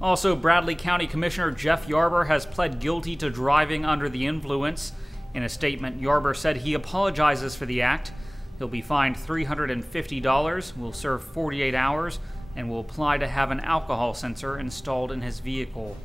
Also, Bradley County Commissioner Jeff Yarber has pled guilty to driving under the influence. In a statement, Yarber said he apologizes for the act. He'll be fined $350, will serve 48 hours, and will apply to have an alcohol sensor installed in his vehicle.